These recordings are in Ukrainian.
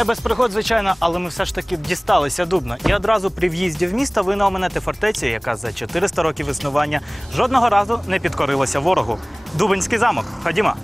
Не без пригод, звичайно, але ми все ж таки дісталися Дубна. І одразу при в'їзді в місто ви наоменете фортецю, яка за 400 років існування жодного разу не підкорилася ворогу. Дубинський замок. Ходімо.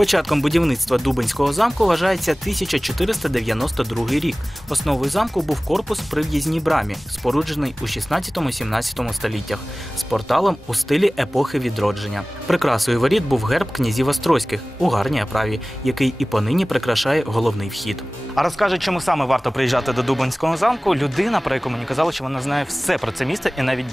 Початком будівництва Дубинського замку вважається 1492 рік. Основою замку був корпус при в'їзній брамі, споруджений у 16-17 століттях, з порталом у стилі епохи відродження. Прикрасою воріт був герб князів Острозьких у гарній оправі, який і понині прикрашає головний вхід. А розкаже, чому саме варто приїжджати до Дубинського замку, людина, про яку мені казали, що вона знає все про це місто і навіть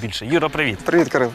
більше. Юро, привіт. Привіт, Кирил.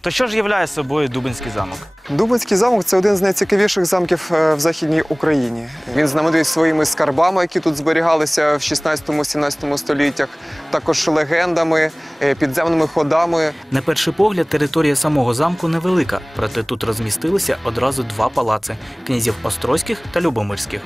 То що ж являє собою Дубинський замок? Дубинський замок це один з найцікавіших замків е, в Західній Україні. Він знаменитий своїми скарбами, які тут зберігалися в 16-17 століттях, також легендами, е, підземними ходами. На перший погляд, територія самого замку невелика, проте тут розмістилися одразу два палаци князів Острозьких та Любомирських.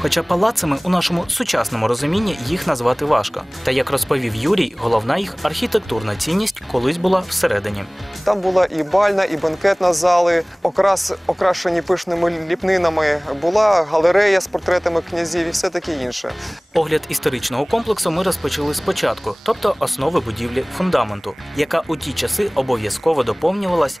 Хоча палацами у нашому сучасному розумінні їх назвати важко. Та як розповів Юрій, головна їх архітектурна цінність колись була всередині. Там була і бальна, і банкетна зали, окрас, окрашені пишними ліпнинами. Була галерея з портретами князів і все таке інше. Огляд історичного комплексу ми розпочали спочатку, тобто основи будівлі фундаменту, яка у ті часи обов'язково доповнювалась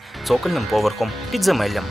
цокольним поверхом підземеллям.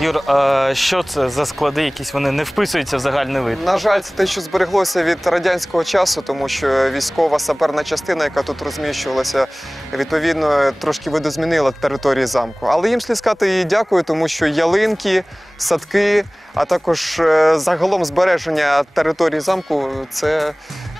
Юр, а що це за склади, якісь вони не вписуються в загальний вид? На жаль, це те, що збереглося від радянського часу, тому що військова саперна частина, яка тут розміщувалася, відповідно трошки видозмінила території замку. Але їм слід сказати і дякую, тому що ялинки, садки, а також е, загалом збереження території замку це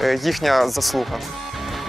е, їхня заслуга.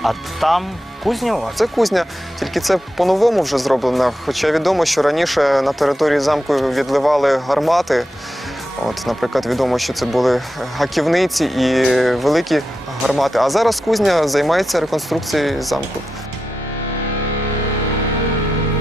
А там кузня вас? Це кузня, тільки це по-новому вже зроблено. Хоча відомо, що раніше на території замку відливали гармати. От, наприклад, відомо, що це були гаківниці і великі гармати. А зараз кузня займається реконструкцією замку.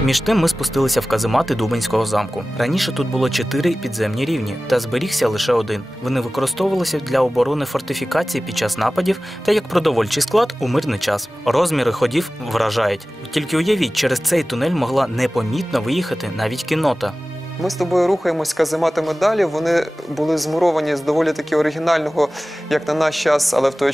Між тим ми спустилися в каземати Дубинського замку. Раніше тут було чотири підземні рівні, та зберігся лише один. Вони використовувалися для оборони фортифікації під час нападів та як продовольчий склад у мирний час. Розміри ходів вражають. Тільки уявіть, через цей тунель могла непомітно виїхати навіть кінота. Ми з тобою рухаємось казематами далі. Вони були змуровані з доволі таки оригінального, як на наш час, але в той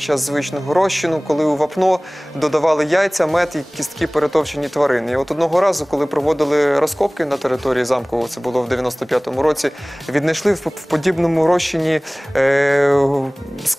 час звичного розчину, коли у вапно додавали яйця, мед і кістки перетовчені тварини. І от одного разу, коли проводили розкопки на території замку, це було в 95-му році, віднайшли в подібному розчині е,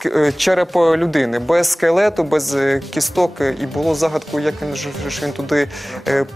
е, череп людини без скелету, без е, кісток. е, І було загадкою, як він ж він туди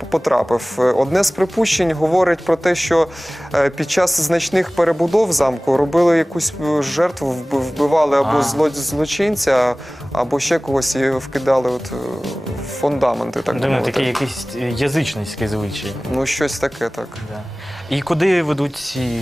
потрапив. Одне з припущень говорить про те, що під час значних перебудов замку робили якусь е, жертву, вбивали або А. зло- злочинця, або ще когось і вкидали от, е, в фундаменти. Так би Думаю, мовити. такий якийсь е, язичницький звичай. Ну, щось таке, так. І куди ведуть ці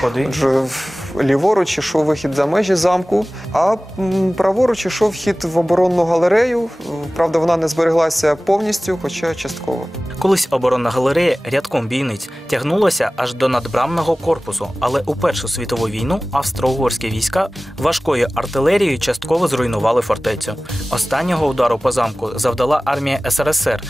ходи? Отже, в- ліворуч ішов вихід за межі замку, а м, праворуч ішов вхід в оборонну галерею. Правда, вона не збереглася повністю, хоча частково. Колись оборонна галерея рядком бійниць тягнулася аж до надбрамного корпусу, але у Першу світову війну австро-угорські війська важкою артилерією частково зруйнували фортецю. Останнього удару по замку завдала армія СРСР.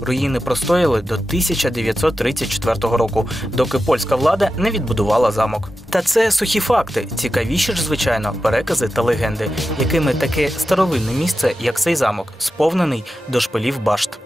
Руїни простояли до 1934 року, доки польська влада не відбудувала замок. Та це сухі факти. Цікавіші ж, звичайно, перекази та легенди, якими таке старовинне місце, як цей замок, сповнений до шпилів башт.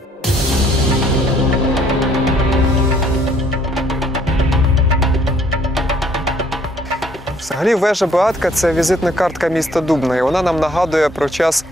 Взагалі, вежа Беатка це візитна картка міста Дубна. І вона нам нагадує про час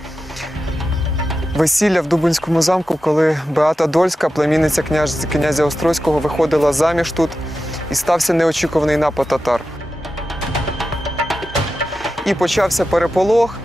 весілля в Дубинському замку, коли Беата Дольська, племінниця княж- князя Острозького, виходила заміж тут і стався неочікуваний напад татар. І почався переполох.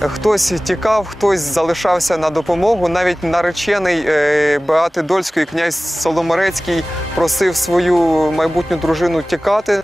Хтось тікав, хтось залишався на допомогу. Навіть наречений е, Беати Дольської князь Соломорецький просив свою майбутню дружину тікати.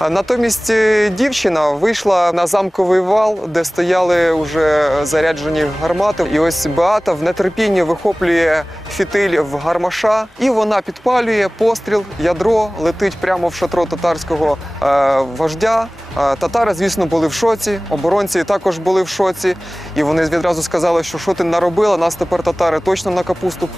Натомість е, дівчина вийшла на замковий вал, де стояли вже заряджені гармати. І ось Беата в нетерпінні вихоплює фітиль в гармаша, і вона підпалює постріл, ядро летить прямо в шатро татарського е, вождя. Е, Татари, звісно, були в шоці, оборонці також були в шоці. І вони відразу сказали, що що ти наробила, нас тепер татари точно на капусту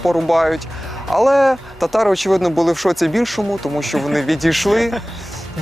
порубають. Але татари, очевидно, були в шоці більшому, тому що вони відійшли.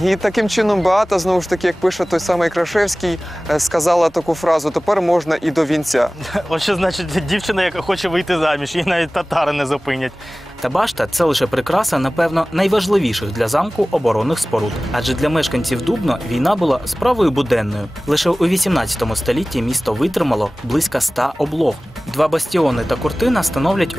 І таким чином Беата, знову ж таки, як пише той самий Крашевський, е, сказала таку фразу: тепер можна і до вінця. От що значить дівчина, яка хоче вийти заміж, її навіть татари не зупинять. Та башта це лише прикраса, напевно, найважливіших для замку оборонних споруд. Адже для мешканців Дубно війна була справою буденною. Лише у 18 столітті місто витримало близько 100 облог. Два бастіони та куртина становлять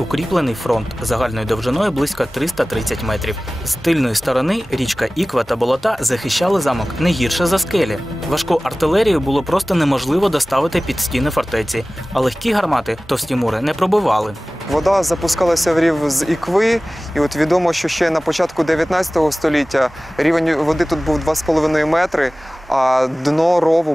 укріплений фронт загальною довжиною близько 330 метрів. З тильної сторони річка Іква та болота захищали замок не гірше за скелі. Важку артилерію було просто неможливо доставити під стіни фортеці, а легкі гармати товсті мури не пробивали. Вода запускалася в рів з ікви, і от відомо, що ще на початку 19 століття рівень води тут був 2,5 метри, а дно рову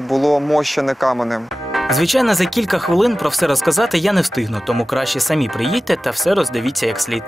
було мощене каменем. Звичайно, за кілька хвилин про все розказати я не встигну, тому краще самі приїдьте та все роздивіться як слід.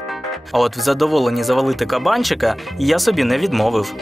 А от в задоволенні завалити кабанчика я собі не відмовив.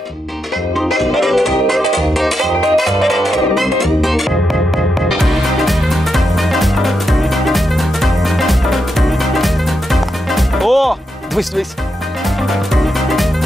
О! Дивись, дивись.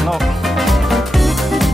Ну,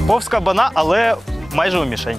повз кабана, але майже у мішень.